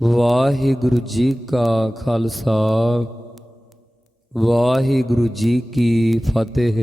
ਵਾਹਿਗੁਰੂ ਜੀ ਕਾ ਖਾਲਸਾ, ਵਾਹਿਗੁਰੂ ਜੀ ਕੀ ਫਤਿਹ।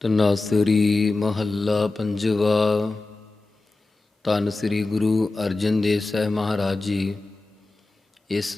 ਤਨਾਸਰੀ ਮਹੱਲਾ ਪੰਜਵਾ, ਧੰਨ ਸ੍ਰੀ ਗੁਰੂ ਅਰਜਨ ਦੇਵ ਸਾਹਿਬ ਮਹਾਰਾਜ ਜੀ, ਇਸ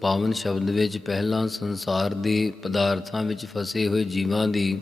ਪਾਵਨ ਸ਼ਬਦ ਵਿੱਚ ਪਹਿਲਾਂ ਸੰਸਾਰ ਦੇ ਪਦਾਰਥਾਂ ਵਿੱਚ ਫਸੇ ਹੋਏ ਜੀਵਾਂ ਦੀ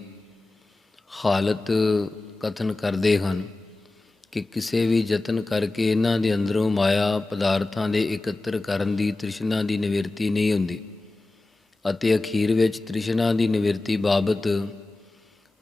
ਹਾਲਤ ਕਥਨ ਕਰਦੇ ਹਨ। ਕਿ ਕਿਸੇ ਵੀ ਯਤਨ ਕਰਕੇ ਇਹਨਾਂ ਦੇ ਅੰਦਰੋਂ ਮਾਇਆ ਪਦਾਰਥਾਂ ਦੇ ਇਕੱਤਰ ਕਰਨ ਦੀ ਤ੍ਰਿਸ਼ਨਾ ਦੀ ਨਿਵਰਤੀ ਨਹੀਂ ਹੁੰਦੀ ਅਤੇ ਅਖੀਰ ਵਿੱਚ ਤ੍ਰਿਸ਼ਨਾ ਦੀ ਨਿਵਰਤੀ ਬਾਬਤ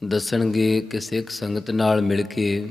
ਦੱਸਣਗੇ ਕਿ ਸਿੱਖ ਸੰਗਤ ਨਾਲ ਮਿਲ ਕੇ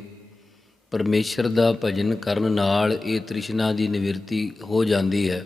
ਪਰਮੇਸ਼ਰ ਦਾ ਭਜਨ ਕਰਨ ਨਾਲ ਇਹ ਤ੍ਰਿਸ਼ਨਾ ਦੀ ਨਿਵਰਤੀ ਹੋ ਜਾਂਦੀ ਹੈ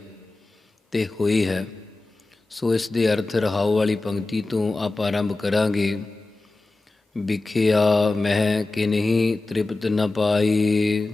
ਤੇ ਹੋਈ ਹੈ। ਸੋ ਇਸ ਦੇ ਅਰਥ ਰਹਾਉ ਵਾਲੀ ਪੰਕਤੀ ਤੋਂ ਆਪਾਂ ਆਰੰਭ ਕਰਾਂਗੇ। ਵਿਖਿਆ ਮਹਿ ਕਿ ਨਹੀਂ ਤ੍ਰਿਪਤ ਨ ਪਾਈ।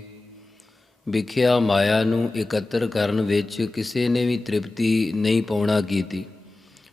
ਵਿਖਿਆ ਮਾਇਆ ਨੂੰ ਇਕੱਤਰ ਕਰਨ ਵਿੱਚ ਕਿਸੇ ਨੇ ਵੀ ਤ੍ਰਿਪਤੀ ਨਹੀਂ ਪਾਉਣਾ ਕੀਤੀ।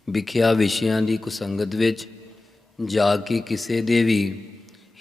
ਵਿਖਿਆ ਵਿਸ਼ਿਆਂ ਦੀ ਕੁਸੰਗਤ ਵਿੱਚ ਜਾ ਕੇ ਕਿਸੇ ਦੇ ਵੀ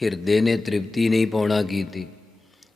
ਹਿਰਦੇ ਨੇ ਤ੍ਰਿਪਤੀ ਨਹੀਂ ਪਾਉਣਾ ਕੀਤੀ।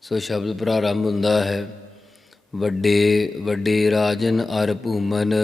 ਸੋ ਸ਼ਬਦ ਪ੍ਰਾਰੰਭ ਹੁੰਦਾ ਹੈ, ਵੱਡੇ ਵੱਡੇ ਰਾਜਨ ਅਰ ਭੂਮਨ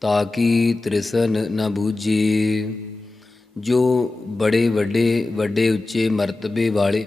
ਤਾਕੀ ਤ੍ਰਿਸਨ ਨ ਬੂਜੀ ਜੋ ਬੜੇ ਵੱਡੇ ਵੱਡੇ ਉੱਚੇ ਮਰਤਬੇ ਵਾਲੇ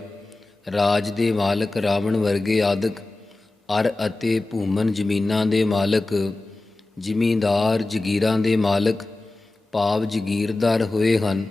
ਰਾਜ ਦੇ ਮਾਲਕ ਰਾਵਣ ਵਰਗੇ ਆਦਿਕ ਅਰ ਅਤੇ ਭੂਮਨ ਜ਼ਮੀਨਾਂ ਦੇ ਮਾਲਕ, ਜ਼ਿਮੀਂਦਾਰ ਜਗੀਰਾਂ ਦੇ ਮਾਲਕ, ਭਾਵ ਜਗੀਰਦਾਰ ਹੋਏ ਹਨ,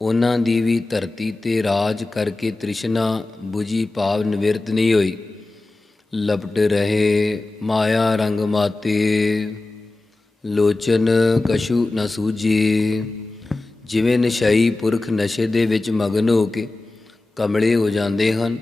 ਉਹਨਾਂ ਦੀ ਵੀ ਧਰਤੀ ਤੇ ਰਾਜ ਕਰਕੇ ਤ੍ਰਿਸ਼ਨਾ 부ਜੀ ਭਾਵ ਨਿਵਰਤ ਨਹੀਂ ਹੋਈ। ਲਪਟ ਰਹੇ ਮਾਇਆ ਰੰਗ ਮਾਤੇ, ਲੋਚਨ ਕਸ਼ੂ ਨ ਸੂਜੀ ਜਿਵੇਂ ਨਸ਼ਈ ਪੁਰਖ ਨਸ਼ੇ ਦੇ ਵਿੱਚ ਮਗਨ ਹੋ ਕੇ ਕਮਲੇ ਹੋ ਜਾਂਦੇ ਹਨ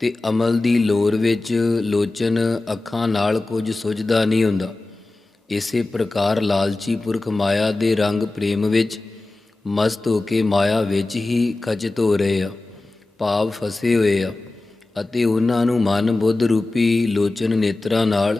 ਤੇ ਅਮਲ ਦੀ ਲੋਰ ਵਿੱਚ ਲੋਚਨ ਅੱਖਾਂ ਨਾਲ ਕੁਝ ਸੁਝਦਾ ਨਹੀਂ ਹੁੰਦਾ। ਇਸੇ ਪ੍ਰਕਾਰ ਲਾਲਚੀ ਪੁਰਖ ਮਾਇਆ ਦੇ ਰੰਗ ਪ੍ਰੇਮ ਵਿੱਚ ਮਸਤ ਹੋ ਕੇ ਮਾਇਆ ਵਿੱਚ ਹੀ ਖਚਿਤ ਹੋ ਰਹੇ ਆ, ਭਾਵ ਫਸੇ ਹੋਏ ਆ ਅਤੇ ਉਹਨਾਂ ਨੂੰ ਮਨ ਬੁੱਧ ਰੂਪੀ ਲੋਚਨ ਨੇਤਰਾਂ ਨਾਲ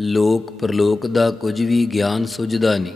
ਲੋਕ ਪਰਲੋਕ ਦਾ ਕੁਝ ਵੀ ਗਿਆਨ ਸੁਝਦਾ ਨਹੀਂ।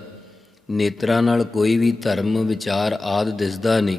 ਨੇਤਰਾਂ ਨਾਲ ਕੋਈ ਵੀ ਧਰਮ, ਵਿਚਾਰ ਆਦ ਦਿਸਦਾ ਨਹੀਂ।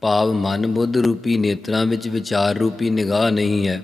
ਭਾਵ ਮਨ ਬੁੱਧ ਰੂਪੀ ਨੇਤਰਾਂ ਵਿੱਚ ਵਿਚਾਰ ਰੂਪੀ ਨਿਗਾਹ ਨਹੀਂ ਹੈ।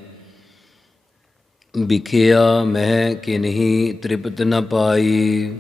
ਵਿਖਿਆ ਮਹਿ ਕਿ ਨਹੀਂ, ਤ੍ਰਿਪਤ ਨ ਪਾਈ।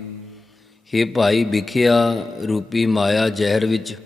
ਹੇ ਭਾਈ ਵਿਖਿਆ ਰੂਪੀ ਮਾਇਆ ਜ਼ਹਿਰ ਵਿੱਚ,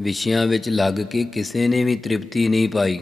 ਵਿਸ਼ਿਆਂ ਵਿੱਚ ਲੱਗ ਕੇ ਕਿਸੇ ਨੇ ਵੀ ਤ੍ਰਿਪਤੀ ਨਹੀਂ ਪਾਈ।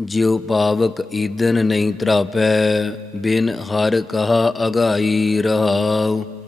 ਜਿਉ ਪਾਵਕ ਈਦਨ ਨਹੀਂ ਤਰਾਪੈ ਬਿਨ ਹਰ ਕਹਾ ਅਗਾਈ ਰਹਾਉ।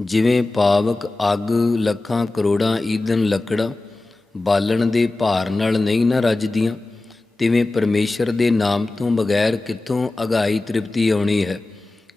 ਜਿਵੇਂ ਪਾਵਕ, ਅੱਗ, ਲੱਖਾਂ, ਕਰੋੜਾਂ ਈਦਨ ਲੱਕੜਾਂ ਬਾਲਣ ਦੇ ਭਾਰ ਨਾਲ ਨਹੀਂ ਨਾ ਰੱਜਦੀਆਂ, ਤਿਵੇਂ ਪਰਮੇਸ਼ਰ ਦੇ ਨਾਮ ਤੋਂ ਬਗੈਰ ਕਿੱਥੋਂ ਅਗਾਈ ਤ੍ਰਿਪਤੀ ਆਉਣੀ ਹੈ?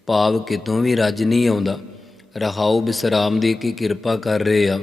ਭਾਵ ਕਿਤੋਂ ਵੀ ਰੱਜ ਨਹੀਂ ਆਉਂਦਾ। ਰਹਾਉ ਬਿਸਰਾਮ ਦੇ ਕੇ ਕਿਰਪਾ ਕਰ ਰਹੇ ਆ?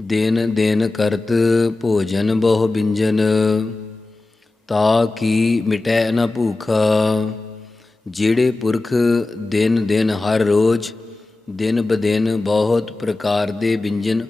ਦਿਨ ਦਿਨ ਕਰਤ ਭੋਜਨ ਬਹੁ ਬਿੰਜਨ, ਤਾ ਕੀ ਮਿਟੈ ਨਾ ਭੂਖਾ? ਜਿਹੜੇ ਪੁਰਖ ਦਿਨ ਦਿਨ ਹਰ ਰੋਜ਼ ਦਿਨ ਬਦਿਨ ਬਹੁਤ ਪ੍ਰਕਾਰ ਦੇ ਬਿੰਜਨ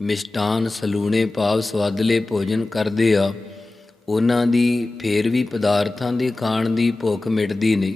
ਮਿਸ਼ਟਾਨ, ਸਲੂਣੇ, ਭਾਵ, ਸਵਾਦਲੇ ਭੋਜਨ ਕਰਦੇ ਆ। ਉਹਨਾਂ ਦੀ ਫੇਰ ਵੀ ਪਦਾਰਥਾਂ ਦੇ ਖਾਣ ਦੀ ਭੁੱਖ ਮਿਟਦੀ ਨਹੀਂ,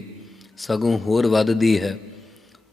ਸਗੋਂ ਹੋਰ ਵੱਧਦੀ ਹੈ।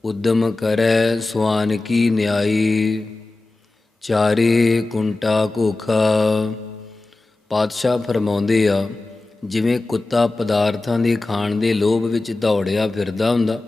ਉਦਮ ਕਰੈ ਸੁਆਨ ਕੀ ਨਿਆਈ, ਚਾਰੇ ਕੁੰਟਾ ਕੋਖਾ ਪਾਤਸ਼ਾਹ ਫਰਮਾਉਂਦੇ ਆ, ਜਿਵੇਂ ਕੁੱਤਾ ਪਦਾਰਥਾਂ ਦੇ ਖਾਣ ਦੇ ਲੋਭ ਵਿੱਚ ਦੌੜਿਆ ਫਿਰਦਾ ਹੁੰਦਾ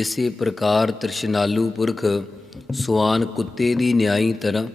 ਇਸੇ ਪ੍ਰਕਾਰ ਤ੍ਰਿਸ਼ਨਾਲੂ ਪੁਰਖ ਸੁਆਨ ਕੁੱਤੇ ਦੀ ਨਿਆਈ ਤਰ੍ਹਾਂ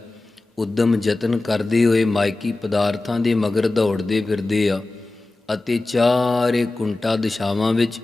ਉਦਮ ਯਤਨ ਕਰਦੇ ਹੋਏ ਮਾਇਕੀ ਪਦਾਰਥਾਂ ਦੇ ਮਗਰ ਦੌੜਦੇ ਫਿਰਦੇ ਆ ਅਤੇ ਚਾਰੇ ਕੁੰਟਾ ਦਿਸ਼ਾਵਾਂ ਵਿੱਚ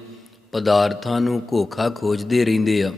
ਪਦਾਰਥਾਂ ਨੂੰ ਘੋਖਾ ਖੋਜਦੇ ਰਹਿੰਦੇ ਆ।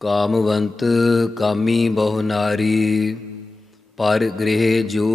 ਕਾਮਵੰਤ ਕਾਮੀ ਬਹੁ ਨਾਰੀ, ਪਰ ਗ੍ਰਹਿ ਜੋ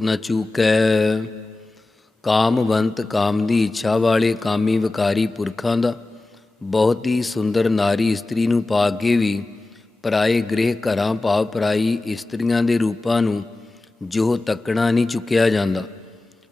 ਨ ਚੂਕੈ। ਕਾਮਵੰਤ ਕਾਮ ਦੀ ਇੱਛਾ ਵਾਲੇ ਕਾਮੀ ਵਿਕਾਰੀ ਪੁਰਖਾਂ ਦਾ ਬਹੁਤ ਹੀ ਸੁੰਦਰ ਨਾਰੀ ਇਸਤਰੀ ਨੂੰ ਪਾ ਕੇ ਵੀ ਪਰਾਏ ਗ੍ਰਹਿ ਘਰਾਂ ਭਾਵ ਪਰਾਈ ਇਸਤਰੀਆਂ ਦੇ ਰੂਪਾਂ ਨੂੰ ਜੋ ਤੱਕਣਾ ਨਹੀਂ ਚੁੱਕਿਆ ਜਾਂਦਾ।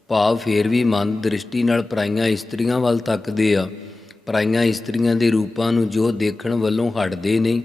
ਭਾਵ ਫੇਰ ਵੀ ਮਨ ਦ੍ਰਿਸ਼ਟੀ ਨਾਲ ਪਰਾਈਆਂ ਇਸਤਰੀਆਂ ਵੱਲ ਤੱਕਦੇ ਆ। ਪਰਾਈਆਂ ਇਸਤਰੀਆਂ ਦੇ ਰੂਪਾਂ ਨੂੰ ਜੋ ਦੇਖਣ ਵੱਲੋਂ ਹਟਦੇ ਨਹੀਂ।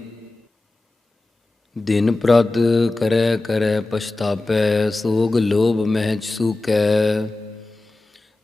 ਦਿਨ ਪ੍ਰਤ ਕਰੈ ਕਰੈ ਪਛਤਾਪੈ, ਸੋਗ ਲੋਭ ਮਹਿ ਸੂਕੈ।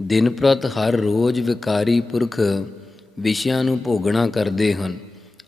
ਦਿਨ ਪ੍ਰਤ ਹਰ ਰੋਜ਼ ਵਿਕਾਰੀ ਪੁਰਖ ਵਿਸ਼ਿਆਂ ਨੂੰ ਭੋਗਣਾ ਕਰਦੇ ਹਨ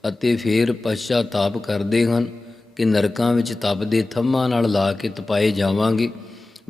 ਅਤੇ ਫਿਰ ਪਛਤਾਪ ਕਰਦੇ ਹਨ ਕਿ ਨਰਕਾਂ ਵਿੱਚ ਤਪਦੇ ਥੰਮਾਂ ਨਾਲ ਲਾ ਕੇ ਤਪਾਏ ਜਾਵਾਂਗੇ।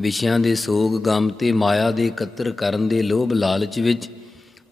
ਵਿਸ਼ਿਆਂ ਦੇ ਸੋਗ ਗਮ ਤੇ ਮਾਇਆ ਦੇ ਇਕੱਤਰ ਕਰਨ ਦੇ ਲੋਭ ਲਾਲਚ ਵਿੱਚ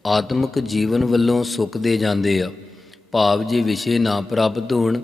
ਆਤਮਿਕ ਜੀਵਨ ਵੱਲੋਂ ਸੁੱਕਦੇ ਜਾਂਦੇ ਆ। ਭਾਵ ਜੇ ਵਿਸ਼ੇ ਨਾ ਪ੍ਰਾਪਤ ਹੋਣ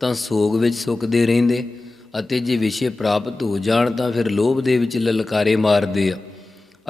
ਤਾਂ ਸੋਗ ਵਿੱਚ ਸੁੱਕਦੇ ਰਹਿੰਦੇ ਅਤੇ ਜੇ ਵਿਸ਼ੇ ਪ੍ਰਾਪਤ ਹੋ ਜਾਣ ਤਾਂ ਫਿਰ ਲੋਭ ਦੇ ਵਿੱਚ ਲਲਕਾਰੇ ਮਾਰਦੇ ਆ।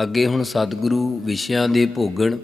ਅੱਗੇ ਹੁਣ ਸਤਿਗੁਰੂ ਵਿਸ਼ਿਆਂ ਦੇ ਭੋਗਣ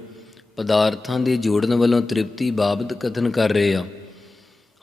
ਪਦਾਰਥਾਂ ਦੇ ਜੋੜਨ ਵੱਲੋਂ ਤ੍ਰਿਪਤੀ ਬਾਬਤ ਕਥਨ ਕਰ ਰਹੇ ਆ।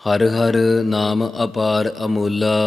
ਹਰ ਹਰ ਨਾਮ ਅਪਾਰ ਅਮੋਲਾ,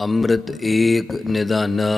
ਅੰਮ੍ਰਿਤ ਏਕ ਨਿਦਾਨਾ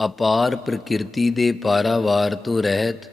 ਅਪਾਰ ਪ੍ਰਕਿਰਤੀ ਦੇ ਪਾਰਾਵਾਰ ਤੋਂ ਰਹਿਤ,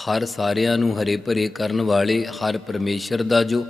ਹਰ ਸਾਰਿਆਂ ਨੂੰ ਹਰੇ ਭਰੇ ਕਰਨ ਵਾਲੇ ਹਰ ਪਰਮੇਸ਼ਰ ਦਾ ਜੋ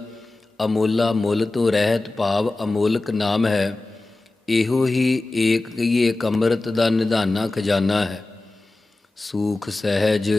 ਅਮੋਲਾ ਮੁੱਲ ਤੋਂ ਰਹਿਤ ਭਾਵ ਅਮੋਲਕ ਨਾਮ ਹੈ, ਇਹੋ ਹੀ ਏਕ ਕਹੀਏ ਇੱਕ ਦਾ ਨਿਧਾਨਾ ਖਜ਼ਾਨਾ ਹੈ। ਸੂਖ ਸਹਿਜ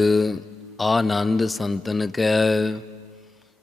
ਆਨੰਦ ਸੰਤਨ ਕੈ,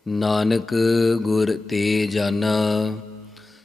ਨਾਨਕ ਗੁਰ ਤੇ ਜਾਨਾ।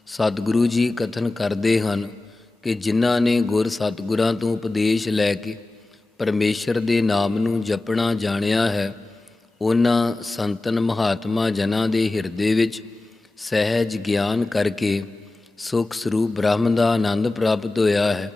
ਸਤਿਗੁਰੂ ਜੀ ਕਥਨ ਕਰਦੇ ਹਨ ਕਿ ਜਿਨ੍ਹਾਂ ਨੇ ਗੁਰ ਸਤਿਗੁਰਾਂ ਤੋਂ ਉਪਦੇਸ਼ ਲੈ ਕੇ ਪਰਮੇਸ਼ਰ ਦੇ ਨਾਮ ਨੂੰ ਜਪਣਾ ਜਾਣਿਆ ਹੈ, ਉਹਨਾਂ ਸੰਤਨ ਮਹਾਤਮਾ ਜਨਾਂ ਦੇ ਹਿਰਦੇ ਵਿੱਚ ਸਹਿਜ ਗਿਆਨ ਕਰਕੇ ਸੁਖ ਸਰੂਪ ਬ੍ਰਹਮ ਦਾ ਆਨੰਦ ਪ੍ਰਾਪਤ ਹੋਇਆ ਹੈ।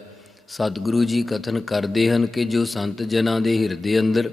ਸਤਿਗੁਰੂ ਜੀ ਕਥਨ ਕਰਦੇ ਹਨ ਕਿ ਜੋ ਸੰਤ ਜਨਾਂ ਦੇ ਹਿਰਦੇ ਅੰਦਰ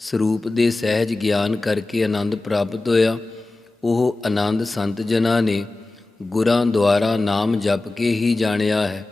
ਸਰੂਪ ਦੇ ਸਹਿਜ ਗਿਆਨ ਕਰਕੇ ਆਨੰਦ ਪ੍ਰਾਪਤ ਹੋਇਆ। ਉਹ ਆਨੰਦ ਸੰਤ ਜਨਾਂ ਨੇ ਗੁਰਾਂ ਦੁਆਰਾ ਨਾਮ ਜਪ ਕੇ ਹੀ ਜਾਣਿਆ ਹੈ।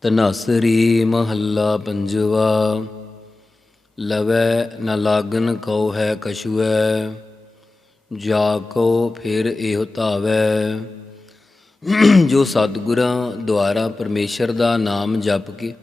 ਤਨਸਰੀ ਮਹੱਲਾ ਪੰਜਵਾ, ਲਵੈ ਨ ਲਾਗਨ ਕਉ ਹੈ ਕਛੁਐ, ਜਾ ਕੋ ਫਿਰ ਇਹੋ ਧਾਵੈ। ਜੋ ਸਤਿਗੁਰਾਂ ਦੁਆਰਾ ਪਰਮੇਸ਼ਰ ਦਾ ਨਾਮ ਜਪ ਕੇ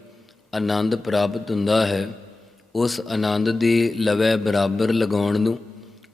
ਆਨੰਦ ਪ੍ਰਾਪਤ ਹੁੰਦਾ ਹੈ ਉਸ ਆਨੰਦ ਦੇ ਲਵੈ ਬਰਾਬਰ ਲਗਾਉਣ ਨੂੰ,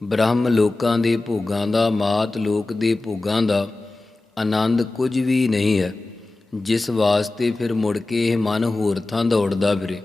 ਬ੍ਰਹਮ ਲੋਕਾਂ ਦੇ ਭੋਗਾਂ ਦਾ, ਮਾਤ ਲੋਕ ਦੇ ਭੋਗਾਂ ਦਾ ਆਨੰਦ ਕੁਝ ਵੀ ਨਹੀਂ ਹੈ। ਜਿਸ ਵਾਸਤੇ ਫਿਰ ਮੁੜ ਕੇ ਇਹ ਮਨ ਹੋਰ ਥਾਂ ਦੌੜਦਾ ਫਿਰੇ।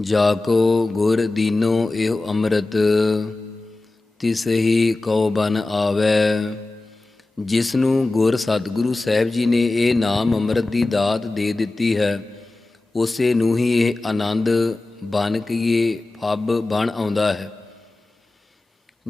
ਜਾ ਕੋ ਗੁਰ ਦੀਨੋ ਇਹ ਅੰਮ੍ਰਿਤ, ਤਿਸ ਹੀ ਕਉ ਬਨ ਆਵੈ। ਜਿਸ ਨੂੰ ਗੁਰ ਸਤਿਗੁਰੂ ਸਾਹਿਬ ਜੀ ਨੇ ਇਹ ਨਾਮ ਅੰਮ੍ਰਿਤ ਦੀ ਦਾਤ ਦੇ ਦਿੱਤੀ ਹੈ, ਉਸੇ ਨੂੰ ਹੀ ਇਹ ਆਨੰਦ ਬਨ ਕਈਏ ਫੱਬ ਬਣ ਆਉਂਦਾ ਹੈ।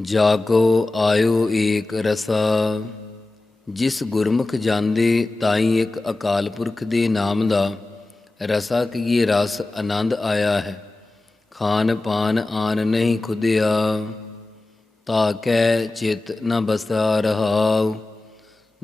ਜਾ ਆਇਓ ਏਕ ਰਸਾ, ਜਿਸ ਗੁਰਮੁਖ ਜਾਂਦੇ ਤਾਈ ਇੱਕ ਅਕਾਲ ਪੁਰਖ ਦੇ ਨਾਮ ਦਾ ਰਸਾ ਕਈਏ ਰਸ ਆਨੰਦ ਆਇਆ ਹੈ। ਖਾਨ ਪਾਨ ਆਨ ਨਹੀਂ ਖੁਦਿਆ, ਤਾ ਕੈ ਚਿਤ ਨ ਬਸਾ ਰਹਾਉ।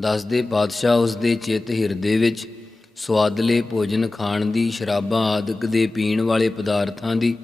ਦੱਸਦੇ ਪਾਤਸ਼ਾਹ ਉਸ ਦੇ ਚਿਤ ਹਿਰਦੇ ਵਿੱਚ ਸਵਾਦਲੇ ਭੋਜਨ ਖਾਣ ਦੀ, ਸ਼ਰਾਬਾਂ ਆਦਿਕ ਦੇ ਪੀਣ ਵਾਲੇ ਪਦਾਰਥਾਂ ਦੀ,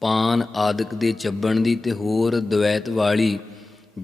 ਪਾਨ ਆਦਿਕ ਦੇ ਚੱਬਣ ਦੀ ਤੇ ਹੋਰ ਦਵੈਤ ਵਾਲੀ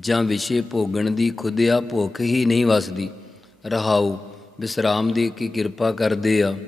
ਜਾਂ ਵਿਸ਼ੇ ਭੋਗਣ ਦੀ ਖੁਦਿਆ ਭੁੱਖ ਹੀ ਨਹੀਂ ਵਸਦੀ। ਰਹਾਉ ਵਿਸਰਾਮ ਦੇ ਕੇ ਕਿਰਪਾ ਕਰਦੇ ਆ।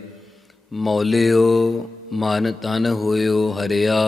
ਮੌਲਿਓ, ਮਨ ਤਨ ਹੋਇਓ ਹਰਿਆ,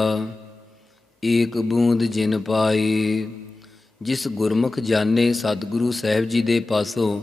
ਏਕ ਬੂੰਦ ਜਿਨ ਪਾਏ। ਜਿਸ ਗੁਰਮੁਖ ਜਾਣੇ ਸਤਿਗੁਰੂ ਸਾਹਿਬ ਜੀ ਦੇ ਪਾਸੋਂ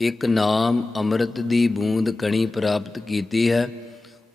ਇੱਕ ਨਾਮ ਅੰਮ੍ਰਿਤ ਦੀ ਬੂੰਦ ਕਣੀ ਪ੍ਰਾਪਤ ਕੀਤੀ ਹੈ।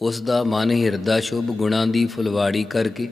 ਉਸ ਦਾ ਮਨ ਹਿਰਦਾ ਸ਼ੁਭ ਗੁਣਾਂ ਦੀ ਫੁਲਵਾੜੀ ਕਰਕੇ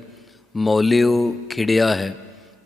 ਮੌਲਿਓ ਖਿੜਿਆ ਹੈ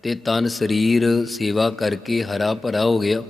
ਤੇ ਤਨ ਸਰੀਰ ਸੇਵਾ ਕਰਕੇ ਹਰਾ ਭਰਾ ਹੋ ਗਿਆ।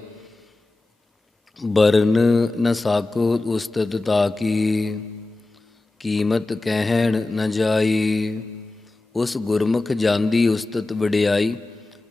ਬਰਨ ਨ ਸਾਕੋ ਉਸਤਤ ਤਾਕੀ ਕੀਮਤ ਕਹਿਣ ਨ ਜਾਈ। ਉਸ ਗੁਰਮੁਖ ਜਾਂਦੀ ਉਸਤਤ ਵਡਿਆਈ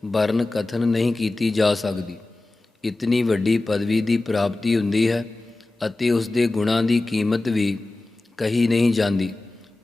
ਵਰਨ ਕਥਨ ਨਹੀਂ ਕੀਤੀ ਜਾ ਸਕਦੀ। ਇਤਨੀ ਵੱਡੀ ਪਦਵੀ ਦੀ ਪ੍ਰਾਪਤੀ ਹੁੰਦੀ ਹੈ ਅਤੇ ਉਸ ਦੇ ਗੁਣਾਂ ਦੀ ਕੀਮਤ ਵੀ ਕਹੀ ਨਹੀਂ ਜਾਂਦੀ।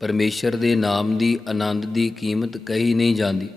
ਪਰਮੇਸ਼ਰ ਦੇ ਨਾਮ ਦੀ ਆਨੰਦ ਦੀ ਕੀਮਤ ਕਹੀ ਨਹੀਂ ਜਾਂਦੀ।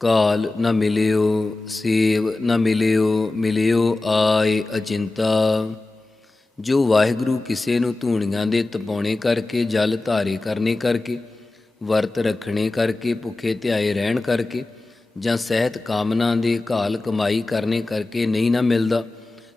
ਕਾਲ ਨ ਮਿਲਿਓ, ਸੇਵ ਨ ਮਿਲਿਓ ਮਿਲਿਓ ਆਏ ਅਚਿੰਤਾ। ਜੋ ਵਾਹਿਗੁਰੂ ਕਿਸੇ ਨੂੰ ਧੂਣੀਆਂ ਦੇ ਤਪਾਉਣੇ ਕਰਕੇ, ਜਲ ਧਾਰੇ ਕਰਨੇ ਕਰਕੇ, ਵਰਤ ਰੱਖਣੇ ਕਰਕੇ, ਭੁੱਖੇ ਧਿਆਏ ਰਹਿਣ ਕਰਕੇ ਜਾਂ ਸਹਿਤ ਕਾਮਨਾ ਦੇ ਘਾਲ ਕਮਾਈ ਕਰਨੇ ਕਰਕੇ ਨਹੀਂ ਨਾ ਮਿਲਦਾ,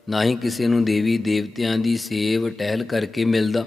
ਨਾ ਹੀ ਕਿਸੇ ਨੂੰ ਦੇਵੀ ਦੇਵਤਿਆਂ ਦੀ ਸੇਵ ਟਹਿਲ ਕਰਕੇ ਮਿਲਦਾ।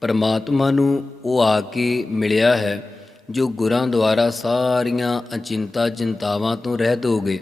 ਪਰਮਾਤਮਾ ਨੂੰ ਉਹ ਆ ਕੇ ਮਿਲਿਆ ਹੈ ਜੋ ਗੁਰਾਂ ਦੁਆਰਾ ਸਾਰੀਆਂ ਅਚਿੰਤਾ ਚਿੰਤਾਵਾਂ ਤੋਂ ਰਹਿਤ ਹੋ ਗਏ।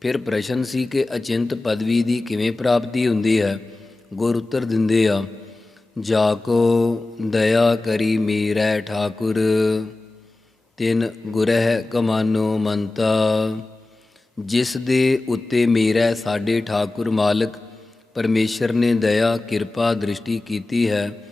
ਫਿਰ ਪ੍ਰਸ਼ਨ ਸੀ ਕਿ ਅਚਿੰਤ ਪਦਵੀ ਦੀ ਕਿਵੇਂ ਪ੍ਰਾਪਤੀ ਹੁੰਦੀ ਹੈ? ਗੁਰ ਉੱਤਰ ਦਿੰਦੇ ਆ ਜਾ ਕੋ ਦਇਆ ਕਰੀ ਮੀਰੈ ਠਾਕੁਰ। ਤਿਨ ਗੁਰਹਿ ਕਮਾਨੋ ਮੰਤਾ, ਜਿਸ ਦੇ ਉੱਤੇ ਮੇਰਾ ਸਾਡੇ ਠਾਕੁਰ ਮਾਲਕ ਪਰਮੇਸ਼ਰ ਨੇ ਦਇਆ, ਕਿਰਪਾ, ਦ੍ਰਿਸ਼ਟੀ ਕੀਤੀ ਹੈ।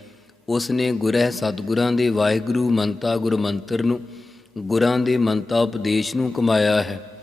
ਉਸ ਨੇ ਗੁਰਹਿ ਸਤਿਗੁਰਾਂ ਦੇ ਵਾਹਿਗੁਰੂ ਮੰਤਾ ਗੁਰ ਮੰਤਰ ਨੂੰ, ਗੁਰਾਂ ਦੇ ਮੰਤਾ ਉਪਦੇਸ਼ ਨੂੰ ਕਮਾਇਆ ਹੈ।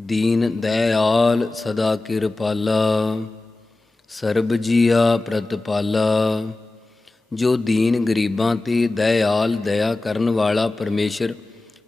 ਦੀਨ ਦਇਆਲ ਸਦਾ ਕਿਰਪਾਲਾ ਸਰਬ ਜੀਆ ਪ੍ਰਤਪਾਲਾ ਜੋ ਦੀਨ ਗਰੀਬਾਂ ਤੇ ਦਇਆਲ ਦਇਆ ਕਰਨ ਵਾਲਾ ਪਰਮੇਸ਼ਰ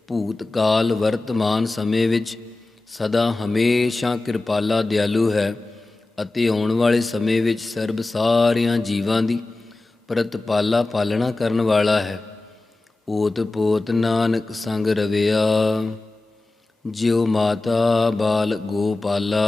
ਭੂਤ ਕਾਲ ਵਰਤਮਾਨ ਸਮੇਂ ਵਿੱਚ ਸਦਾ ਹਮੇਸ਼ਾ ਕਿਰਪਾਲਾ ਦਿਆਲੂ ਹੈ ਅਤੇ ਆਉਣ ਵਾਲੇ ਸਮੇਂ ਵਿੱਚ ਸਰਬ ਸਾਰਿਆਂ ਜੀਵਾਂ ਦੀ ਪ੍ਰਤਪਾਲਾ ਪਾਲਣਾ ਕਰਨ ਵਾਲਾ ਹੈ। ਓਤ ਪੋਤ ਨਾਨਕ ਸੰਗ ਰਵਿਆ, ਜਿਉ ਮਾਤਾ ਬਾਲ ਗੋਪਾਲਾ।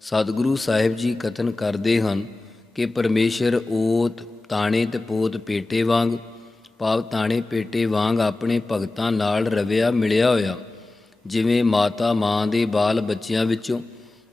ਸਤਿਗੁਰੂ ਸਾਹਿਬ ਜੀ ਕਥਨ ਕਰਦੇ ਹਨ ਕਿ ਪਰਮੇਸ਼ਰ ਓਤ, ਤਾਣੇ ਤੇ ਪੋਤ ਪੇਟੇ ਵਾਂਗ ਭਾਵ ਤਾਣੇ ਪੇਟੇ ਵਾਂਗ ਆਪਣੇ ਭਗਤਾਂ ਨਾਲ ਰਵਿਆ ਮਿਲਿਆ ਹੋਇਆ। ਜਿਵੇਂ ਮਾਤਾ ਮਾਂ ਦੇ ਬਾਲ ਬੱਚਿਆਂ ਵਿੱਚੋਂ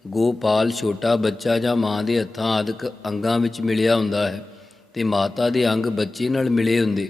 ਗੋਪਾਲ ਛੋਟਾ ਬੱਚਾ ਜਾਂ ਮਾਂ ਦੇ ਹੱਥਾਂ ਆਦਿਕ ਅੰਗਾਂ ਵਿੱਚ ਮਿਲਿਆ ਹੁੰਦਾ ਹੈ ਤੇ ਮਾਤਾ ਦੇ ਅੰਗ ਬੱਚੇ ਨਾਲ ਮਿਲੇ ਹੁੰਦੇ,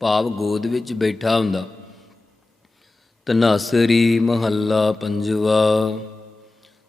ਭਾਵ ਗੋਦ ਵਿੱਚ ਬੈਠਾ ਹੁੰਦਾ। ਤਨਾਸਰੀ ਮਹੱਲਾ ਪੰਜਵਾ,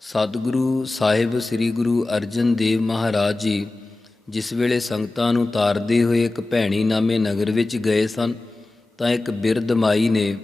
ਸਤਿਗੁਰੂ ਸਾਹਿਬ ਸ੍ਰੀ ਗੁਰੂ ਅਰਜਨ ਦੇਵ ਮਹਾਰਾਜ ਜੀ ਜਿਸ ਵੇਲੇ ਸੰਗਤਾਂ ਨੂੰ ਤਾਰਦੇ ਹੋਏ ਇੱਕ ਭੈਣੀ ਨਾਮੇ ਨਗਰ ਵਿੱਚ ਗਏ ਸਨ, ਤਾਂ ਇੱਕ ਬਿਰਧ ਮਾਈ ਨੇ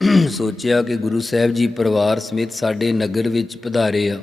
ਸੋਚਿਆ ਕਿ ਗੁਰੂ ਸਾਹਿਬ ਜੀ ਪਰਿਵਾਰ ਸਮੇਤ ਸਾਡੇ ਨਗਰ ਵਿੱਚ ਪਧਾਰੇ ਆ।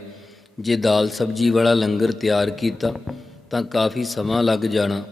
ਜੇ ਦਾਲ ਸਬਜੀ ਵਾਲਾ ਲੰਗਰ ਤਿਆਰ ਕੀਤਾ, ਤਾਂ ਕਾਫੀ ਸਮਾਂ ਲੱਗ ਜਾਣਾ।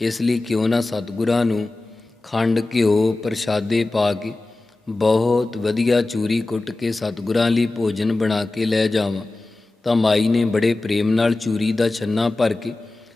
ਇਸ ਲਈ ਕਿਉਂ ਨਾ ਸਤਿਗੁਰਾਂ ਨੂੰ ਖੰਡ, ਘਿਓ, ਪ੍ਰਸ਼ਾਦੇ ਪਾ ਕੇ ਬਹੁਤ ਵਧੀਆ ਚੂਰੀ ਕੁੱਟ ਕੇ ਸਤਿਗੁਰਾਂ ਲਈ ਭੋਜਨ ਬਣਾ ਕੇ ਲੈ ਜਾਵਾਂ, ਤਾਂ ਮਾਈ ਨੇ ਬੜੇ ਪ੍ਰੇਮ ਨਾਲ ਚੂਰੀ ਦਾ ਛੰਨਾ ਭਰ ਕੇ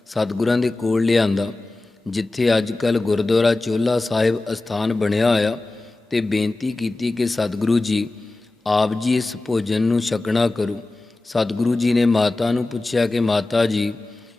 ਸਤਿਗੁਰਾਂ ਦੇ ਕੋਲ ਲਿਆਂਦਾ, ਜਿੱਥੇ ਅੱਜ ਕੱਲ ਗੁਰਦੁਆਰਾ ਚੋਲਾ ਸਾਹਿਬ ਅਸਥਾਨ ਬਣਿਆ ਹੋਇਆ ਤੇ ਬੇਨਤੀ ਕੀਤੀ ਕਿ ਸਤਿਗੁਰੂ ਜੀ, ਆਪ ਜੀ ਇਸ ਭੋਜਨ ਨੂੰ ਛਕਣਾ ਕਰੋ। ਸਤਿਗੁਰੂ ਜੀ ਨੇ ਮਾਤਾ ਨੂੰ ਪੁੱਛਿਆ ਕਿ ਮਾਤਾ ਜੀ,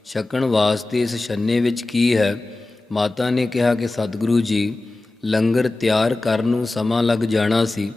ਛਕਣ ਵਾਸਤੇ ਇਸ ਛੰਨੇ ਵਿੱਚ ਕੀ ਹੈ? ਮਾਤਾ ਨੇ ਕਿਹਾ ਕਿ ਸਤਿਗੁਰੂ ਜੀ, ਲੰਗਰ ਤਿਆਰ ਕਰਨ ਨੂੰ ਸਮਾਂ ਲੱਗ ਜਾਣਾ ਸੀ,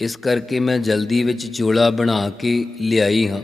ਇਸ ਕਰਕੇ ਮੈਂ ਜਲਦੀ ਵਿੱਚ ਚੋਲਾ ਬਣਾ ਕੇ ਲਿਆਈ ਹਾਂ।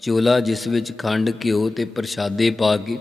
ਚੋਲਾ ਜਿਸ ਵਿੱਚ ਖੰਡ ਘਿਓ ਤੇ ਪ੍ਰਸ਼ਾਦੇ ਪਾ ਕੇ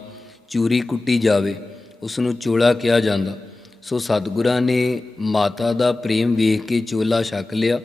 ਚੂਰੀ ਕੁੱਟੀ ਜਾਵੇ ਉਸ ਨੂੰ ਚੋਲਾ ਕਿਹਾ ਜਾਂਦਾ। ਸੋ ਸਤਿਗੁਰਾਂ ਨੇ ਮਾਤਾ ਦਾ ਪ੍ਰੇਮ ਵੇਖ ਕੇ ਚੋਲਾ ਛਕ ਲਿਆ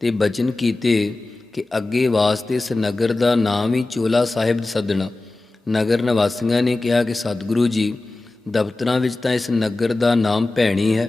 ਤੇ ਬਚਨ ਕੀਤੇ ਕਿ ਅੱਗੇ ਵਾਸਤੇ ਇਸ ਨਗਰ ਦਾ ਨਾਮ ਹੀ ਚੋਲਾ ਸਾਹਿਬ ਸੱਦਣਾ। ਨਗਰ ਨਿਵਾਸੀਆਂ ਨੇ ਕਿਹਾ ਕਿ ਸਤਿਗੁਰੂ ਜੀ, ਦਫ਼ਤਰਾਂ ਵਿੱਚ ਤਾਂ ਇਸ ਨਗਰ ਦਾ ਨਾਮ ਭੈਣੀ ਹੈ।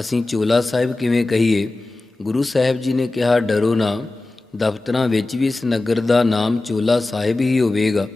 ਅਸੀਂ ਚੋਲਾ ਸਾਹਿਬ ਕਿਵੇਂ ਕਹੀਏ? ਗੁਰੂ ਸਾਹਿਬ ਜੀ ਨੇ ਕਿਹਾ, ਡਰੋ ਨਾ, ਦਫ਼ਤਰਾਂ ਵਿੱਚ ਵੀ ਇਸ ਨਗਰ ਦਾ ਨਾਮ ਚੋਲਾ ਸਾਹਿਬ ਹੀ ਹੋਵੇਗਾ।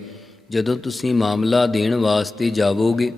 ਜਦੋਂ ਤੁਸੀਂ ਮਾਮਲਾ ਦੇਣ ਵਾਸਤੇ ਜਾਵੋਗੇ,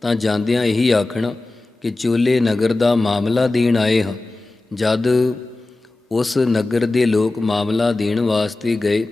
ਤਾਂ ਜਾਂਦਿਆਂ ਇਹੀ ਆਖਣਾ ਕਿ ਚੋਲੇ ਨਗਰ ਦਾ ਮਾਮਲਾ ਦੇਣ ਆਏ ਹਾਂ। ਜਦ ਉਸ ਨਗਰ ਦੇ ਲੋਕ ਮਾਮਲਾ ਦੇਣ ਵਾਸਤੇ ਗਏ,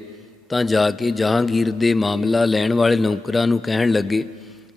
ਤਾਂ ਜਾ ਕੇ ਜਹਾਂਗੀਰ ਦੇ ਮਾਮਲਾ ਲੈਣ ਵਾਲੇ ਨੌਕਰਾਂ ਨੂੰ ਕਹਿਣ ਲੱਗੇ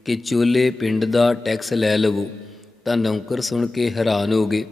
ਕਿ ਚੋਲੇ ਪਿੰਡ ਦਾ ਟੈਕਸ ਲੈ ਲਵੋ। ਤਾਂ ਨੌਕਰ ਸੁਣ ਕੇ ਹੈਰਾਨ ਹੋ ਗਏ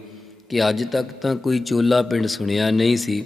ਕਿ ਅੱਜ ਤੱਕ ਤਾਂ ਕੋਈ ਚੋਲਾ ਪਿੰਡ ਸੁਣਿਆ ਨਹੀਂ ਸੀ।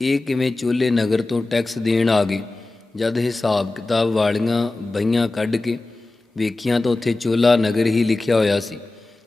ਇਹ ਕਿਵੇਂ ਚੋਲੇ ਨਗਰ ਤੋਂ ਟੈਕਸ ਦੇਣ ਆ ਗਏ? ਜਦ ਹਿਸਾਬ ਕਿਤਾਬ ਵਾਲੀਆਂ ਬਈਆਂ ਕੱਢ ਕੇ ਵੇਖੀਆਂ ਤਾਂ ਉੱਥੇ ਚੋਲਾ ਨਗਰ ਹੀ ਲਿਖਿਆ ਹੋਇਆ ਸੀ।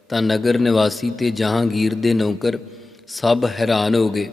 ਤਾਂ ਨਗਰ ਨਿਵਾਸੀ ਤੇ ਜਹਾਂਗੀਰ ਦੇ ਨੌਕਰ ਸਭ ਹੈਰਾਨ ਹੋ ਗਏ।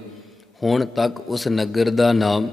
ਹੁਣ ਤੱਕ ਉਸ ਨਗਰ ਦਾ ਨਾਮ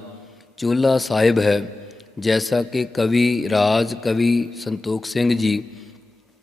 ਚੋਲਾ ਸਾਹਿਬ ਹੈ। ਜੈਸਾ ਕਿ ਕਵੀ ਰਾਜ ਕਵੀ ਸੰਤੋਖ ਸਿੰਘ ਜੀ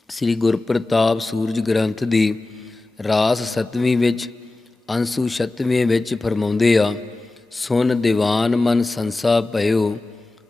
ਸ੍ਰੀ ਗੁਰਪ੍ਰਤਾਪ ਸੂਰਜ ਗ੍ਰੰਥ ਦੀ ਰਾਸ ਸਤਵੀਂ ਵਿੱਚ, ਅੰਸੂ ਛਤਵੇਂ ਵਿੱਚ ਫਰਮਾਉਂਦੇ ਆ, ਸੁਨ ਦੀਵਾਨ ਮਨ ਸੰਸਾ ਭਇਓ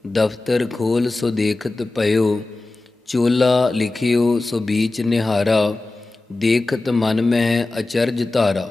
ਦਫ਼ਤਰ ਖੋਲ ਸੋ ਦੇਖਤ ਭਇਓ ਚੋਲਾ ਲਿਖਿਓ ਸੋ ਬੀਚ ਨਿਹਾਰਾ, ਦੇਖਤ ਮਨ ਮਹਿ ਅਚਰਜ ਧਾਰਾ,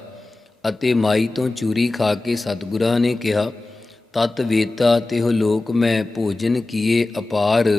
ਅਤੇ ਮਾਈ ਤੋਂ ਚੂਰੀ ਖਾ ਕੇ ਸਤਿਗੁਰਾਂ ਨੇ ਕਿਹਾ, ਤਤ ਵੇਤਾ ਤਿਹ ਲੋਕ ਮੈਂ ਭੋਜਨ ਕੀਏ ਅਪਾਰ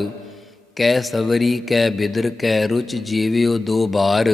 ਕਹਿ ਸਵਰੀ ਕਹਿ ਬਿਦਰ, ਕੈ ਰੁਚ ਜੀਵਿਓ ਦੋ ਬਾਰ,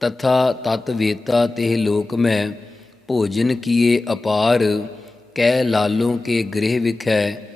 ਤਥਾ ਤਤ ਵੇਤਾ ਤਿਹ ਲੋਕ ਮੈਂ ਭੋਜਨ ਕੀਏ ਅਪਾਰ, ਕੈ ਲਾਲੋਂ ਕੇ ਗ੍ਰਹਿ ਵਿਖੈ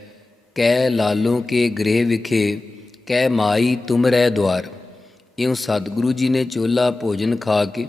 ਕਹਿ ਲਾਲੋਂ ਕੇ ਗ੍ਰਹਿ ਵਿਖੇ ਕਹਿ ਮਾਈ ਤੁਮਰੈ ਦਵਾਰ ਇਉਂ ਸਤਿਗੁਰੂ ਜੀ ਨੇ ਚੋਲਾ ਭੋਜਨ ਖਾ ਕੇ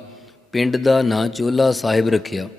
ਪਿੰਡ ਦਾ ਨਾਂ ਚੋਲਾ ਸਾਹਿਬ ਰੱਖਿਆ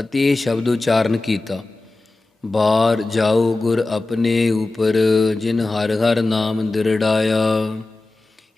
ਅਤੇ ਇਹ ਸ਼ਬਦ ਉਚਾਰਨ ਕੀਤਾ। ਬਾਰ ਜਾਓ ਗੁਰ ਆਪਣੇ ਉਪਰ, ਜਿਨ ਹਰ ਹਰ ਨਾਮ ਦਿਰੜਾਇਆ।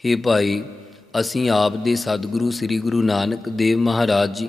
हे ਭਾਈ, ਅਸੀਂ ਆਪ ਦੇ ਸਤਿਗੁਰੂ ਸ੍ਰੀ ਗੁਰੂ ਨਾਨਕ ਦੇਵ ਮਹਾਰਾਜ ਜੀ,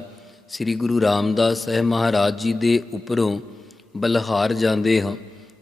ਸ੍ਰੀ ਗੁਰੂ ਰਾਮਦਾਸ ਸਾਹਿਬ ਮਹਾਰਾਜ ਜੀ ਦੇ ਉੱਪਰੋਂ ਬਲਹਾਰ ਜਾਂਦੇ ਹਾਂ।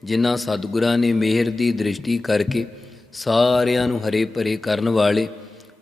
ਜਿਨ੍ਹਾਂ ਸਤਿਗੁਰਾਂ ਨੇ ਮਿਹਰ ਦੀ ਦ੍ਰਿਸ਼ਟੀ ਕਰਕੇ ਸਾਰਿਆਂ ਨੂੰ ਹਰੇ ਭਰੇ ਕਰਨ ਵਾਲੇ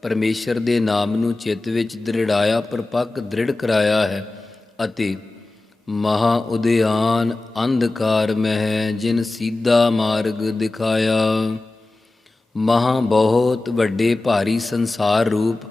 ਪਰਮੇਸ਼ਰ ਦੇ ਨਾਮ ਨੂੰ ਚਿੱਤ ਵਿੱਚ ਦ੍ਰਿੜਾਇਆ, ਪਰਪੱਕ, ਦ੍ਰਿੜ ਕਰਾਇਆ ਹੈ ਅਤੇ ਮਹਾ ਉਦਿਆਨ ਅੰਧਕਾਰ ਮਹਿ ਜਿਨ ਸੀਧਾ ਮਾਰਗ ਦਿਖਾਇਆ। ਮਹਾ ਬਹੁਤ ਵੱਡੇ ਭਾਰੀ ਸੰਸਾਰ ਰੂਪ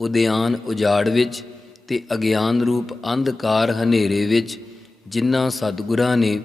ਉਦਿਆਨ ਉਜਾੜ ਵਿੱਚ ਤੇ ਅਗਿਆਨ ਰੂਪ ਅੰਧਕਾਰ ਹਨੇਰੇ ਵਿੱਚ ਜਿਨ੍ਹਾਂ ਸਤਿਗੁਰਾਂ ਨੇ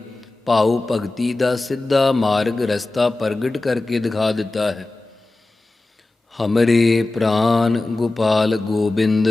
ਭਾਉ ਭਗਤੀ ਦਾ ਸਿੱਧਾ ਮਾਰਗ ਰਸਤਾ ਪ੍ਰਗਟ ਕਰਕੇ ਦਿਖਾ ਦਿੱਤਾ ਹੈ। ਹਮਰੇ ਪ੍ਰਾਨ ਗੋਪਾਲ ਗੋਬਿੰਦ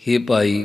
हे ਭਾਈ,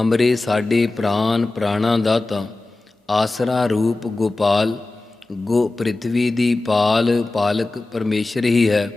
ਹਮਰੇ ਸਾਡੇ ਪ੍ਰਾਨ ਪ੍ਰਾਣਾ ਦਾਤਾ ਆਸਰਾ ਰੂਪ ਗੋਪਾਲ, ਗੋ ਪ੍ਰਿਥਵੀ ਦੀ ਪਾਲ ਪਾਲਕ ਪਰਮੇਸ਼ਰ ਹੀ ਹੈ,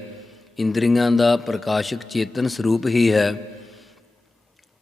ਇੰਦਰੀਆਂ ਦਾ ਪ੍ਰਕਾਸ਼ਕ ਚੇਤਨ ਸਰੂਪ ਹੀ ਹੈ।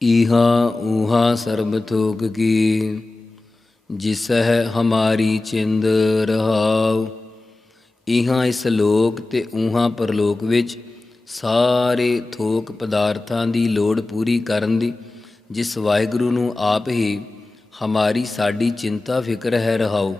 ਈਹਾ ਊਹਾ ਸਰਬ ਥੋਕ ਕੀ। ਜਿਸ ਹੈ ਹਮਾਰੀ ਚਿੰਦ ਰਹਾਉ। ਇਹਾਂ ਇਸ ਲੋਕ ਤੇ ਊਹਾਂ ਪਰਲੋਕ ਵਿੱਚ ਸਾਰੇ ਥੋਕ ਪਦਾਰਥਾਂ ਦੀ ਲੋੜ ਪੂਰੀ ਕਰਨ ਦੀ, ਜਿਸ ਵਾਹਿਗੁਰੂ ਨੂੰ ਆਪ ਹੀ ਹਮਾਰੀ ਸਾਡੀ ਚਿੰਤਾ ਫਿਕਰ ਹੈ ਰਹਾਉ।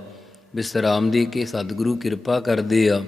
ਵਿਸਰਾਮ ਦੇ ਕੇ ਸਤਿਗੁਰੂ ਕਿਰਪਾ ਕਰਦੇ ਆ,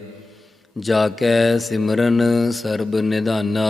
ਜਾ ਕੈ ਸਿਮਰਨ ਸਰਬ ਨਿਧਾਨਾ।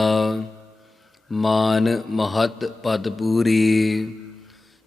ਮਾਨ ਮਹਤ ਪਦ ਪੂਰੀ।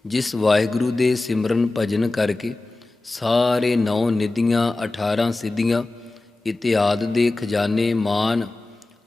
ਜਿਸ ਵਾਹਿਗੁਰੂ ਦੇ ਸਿਮਰਨ ਭਜਨ ਕਰਕੇ ਸਾਰੇ ਨੌ ਨਿਧੀਆਂ 18 ਸਿੱਧੀਆਂ ਇਤਿਆਦ ਦੇ ਖਜ਼ਾਨੇ, ਮਾਨ,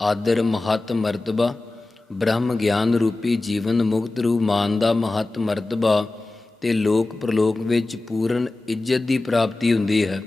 ਆਦਰ, ਮਹਤ, ਮਰਤਬਾ, ਬ੍ਰਹਮ ਗਿਆਨ ਰੂਪੀ ਜੀਵਨ ਮੁਕਤ ਰੂਪ, ਮਾਨ ਦਾ ਮਹਤ, ਮਰਤਬਾ ਤੇ ਲੋਕ ਪ੍ਰਲੋਕ ਵਿੱਚ ਪੂਰਨ ਇੱਜ਼ਤ ਦੀ ਪ੍ਰਾਪਤੀ ਹੁੰਦੀ ਹੈ।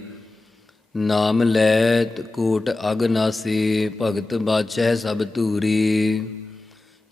ਨਾਮ ਲੈਤ ਕੋਟ ਅਗ ਨਾਸੇ ਭਗਤ ਬਾਚੈ ਸਭ ਧੂਰੀ।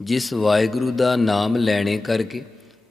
ਜਿਸ ਵਾਹਿਗੁਰੂ ਦਾ ਨਾਮ ਲੈਣੇ ਕਰਕੇ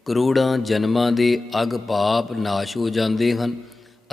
ਕਰੋੜਾਂ ਜਨਮਾਂ ਦੇ ਅਗ ਪਾਪ ਨਾਸ਼ ਹੋ ਜਾਂਦੇ ਹਨ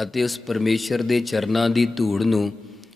ਅਤੇ ਉਸ ਪਰਮੇਸ਼ਰ ਦੇ ਚਰਨਾਂ ਦੀ ਧੂੜ ਨੂੰ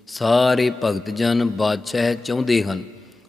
ਸਾਰੇ ਭਗਤ ਜਨ ਬਾਦਸ਼ਾਹ ਚਾਹੁੰਦੇ ਹਨ।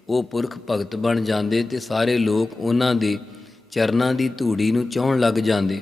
ਉਹ ਪੁਰਖ ਭਗਤ ਬਣ ਜਾਂਦੇ ਤੇ ਸਾਰੇ ਲੋਕ ਉਹਨਾਂ ਦੇ ਚਰਨਾਂ ਦੀ ਧੂੜੀ ਨੂੰ ਚਾਹਣ ਲੱਗ ਜਾਂਦੇ।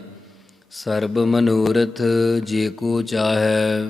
ਸਰਬ ਮਨੋਰਥ ਜੇ ਕੋ ਚਾਹੈ,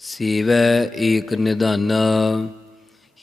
ਸੇਵੈ ਏਕ ਨਿਧਾਨਾ।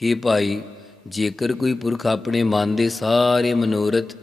ਹੀ ਭਾਈ, ਜੇਕਰ ਕੋਈ ਪੁਰਖ ਆਪਣੇ ਮਨ ਦੇ ਸਾਰੇ ਮਨੋਰਥ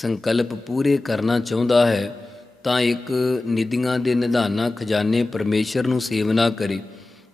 ਸੰਕਲਪ ਪੂਰੇ ਕਰਨਾ ਚਾਹੁੰਦਾ ਹੈ, ਤਾਂ ਇੱਕ ਨਿਧੀਆਂ ਦੇ ਨਿਧਾਨਾ ਖਜ਼ਾਨੇ ਪਰਮੇਸ਼ਰ ਨੂੰ ਸੇਵਨਾ ਕਰੇ,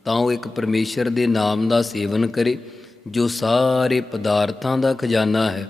ਤਾਂ ਉਹ ਇੱਕ ਪਰਮੇਸ਼ਰ ਦੇ ਨਾਮ ਦਾ ਸੇਵਨ ਕਰੇ, ਜੋ ਸਾਰੇ ਪਦਾਰਥਾਂ ਦਾ ਖਜ਼ਾਨਾ ਹੈ।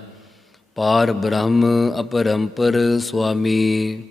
ਪਾਰ ਬ੍ਰਹਮ ਅਪਰੰਪਰ ਸੁਆਮੀ,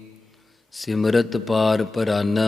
ਸਿਮਰਤ ਪਾਰ ਪਰਾਨਾ,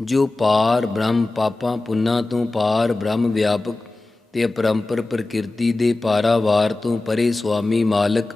ਜੋ ਪਾਰ ਬ੍ਰਹਮ ਪਾਪਾਂ ਪੁੰਨਾਂ ਤੋਂ ਪਾਰ ਬ੍ਰਹਮ ਵਿਆਪਕ ਤੇ ਅਪਰੰਪਰ ਪ੍ਰਕਿਰਤੀ ਦੇ ਪਾਰਾਵਾਰ ਤੋਂ ਪਰੇ ਸੁਆਮੀ ਮਾਲਕ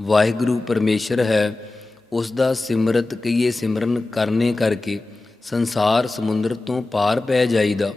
ਵਾਹਿਗੁਰੂ ਪਰਮੇਸ਼ਰ ਹੈ ਉਸ ਦਾ ਸਿਮਰਤ ਕਈਏ ਸਿਮਰਨ ਕਰਨੇ ਕਰਕੇ ਸੰਸਾਰ ਸਮੁੰਦਰ ਤੋਂ ਪਾਰ ਪੈ ਜਾਈਦਾ,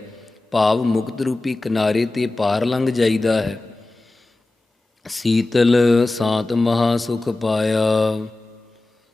ਭਾਵ ਮੁਕਤ ਰੂਪੀ ਕਿਨਾਰੇ ਤੇ ਪਾਰ ਲੰਘ ਜਾਈਦਾ ਹੈ। ਸੀਤਲ ਸਾਤ ਮਹਾ ਸੁਖ ਪਾਇਆ,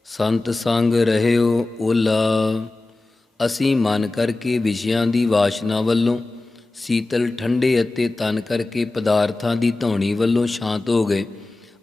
ਸੰਤ ਸੰਗ ਰਹਿਓ ਓਲਾ। ਅਸੀਂ ਮਨ ਕਰਕੇ ਵਿਸ਼ਿਆਂ ਦੀ ਵਾਸ਼ਨਾ ਵੱਲੋਂ, ਸੀਤਲ ਠੰਡੇ ਅਤੇ ਤਨ ਕਰਕੇ ਪਦਾਰਥਾਂ ਦੀ ਧੌਣੀ ਵੱਲੋਂ ਸ਼ਾਂਤ ਹੋ ਗਏ।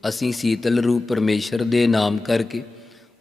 ਅਸੀਂ ਸੀਤਲ ਰੂਪ ਪਰਮੇਸ਼ਰ ਦੇ ਨਾਮ ਕਰਕੇ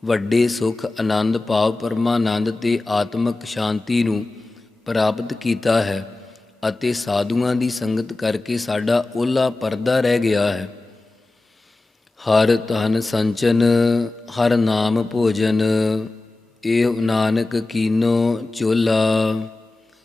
ਵੱਡੇ ਸੁਖ, ਆਨੰਦ ਭਾਵ, ਪਰਮਾਨੰਦ ਤੇ ਆਤਮਿਕ ਸ਼ਾਂਤੀ ਨੂੰ ਪ੍ਰਾਪਤ ਕੀਤਾ ਹੈ ਅਤੇ ਸਾਧੂਆਂ ਦੀ ਸੰਗਤ ਕਰਕੇ ਸਾਡਾ ਓਲਾ ਪਰਦਾ ਰਹਿ ਗਿਆ ਹੈ। ਹਰ ਤਨ ਸੰਚਨ, ਹਰ ਨਾਮ ਭੋਜਨ ਇਹ ਨਾਨਕ ਕੀਨੋ ਚੋਲਾ।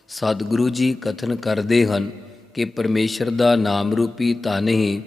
ਸਤਿਗੁਰੂ ਜੀ ਕਥਨ ਕਰਦੇ ਹਨ ਕਿ ਪਰਮੇਸ਼ਰ ਦਾ ਨਾਮ ਰੂਪੀ ਧਨ ਹੀ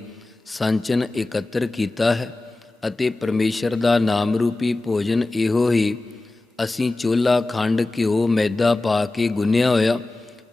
ਸੰਚਨ ਇਕੱਤਰ ਕੀਤਾ ਹੈ ਅਤੇ ਪਰਮੇਸ਼ਰ ਦਾ ਨਾਮ ਰੂਪੀ ਭੋਜਨ ਇਹੋ ਹੀ, ਅਸੀਂ ਚੋਲਾ ਖੰਡ ਘਿਓ ਮੈਦਾ ਪਾ ਕੇ ਗੁੰਨਿਆ ਹੋਇਆ,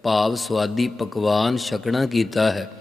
ਭਾਵ ਸਵਾਦੀ ਪਕਵਾਨ ਛਕਣਾ ਕੀਤਾ ਹੈ,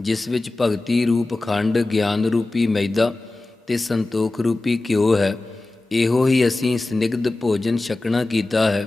ਜਿਸ ਵਿੱਚ ਭਗਤੀ ਰੂਪ ਖੰਡ, ਗਿਆਨ ਰੂਪੀ ਮੈਦਾ ਤੇ ਸੰਤੋਖ ਰੂਪੀ ਘਿਓ ਹੈ। ਇਹੋ ਹੀ ਅਸੀਂ ਸਨਿਗਧ ਭੋਜਨ ਛਕਣਾ ਕੀਤਾ ਹੈ।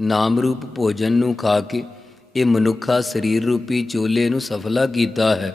ਨਾਮ ਰੂਪ ਭੋਜਨ ਨੂੰ ਖਾ ਕੇ ਇਹ ਮਨੁੱਖਾ ਸਰੀਰ ਰੂਪੀ ਚੋਲੇ ਨੂੰ ਸਫਲਾ ਕੀਤਾ ਹੈ।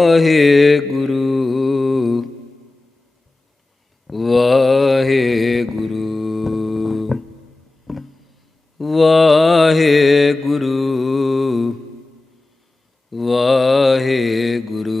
ਵਾਹਿਗੁਰੂ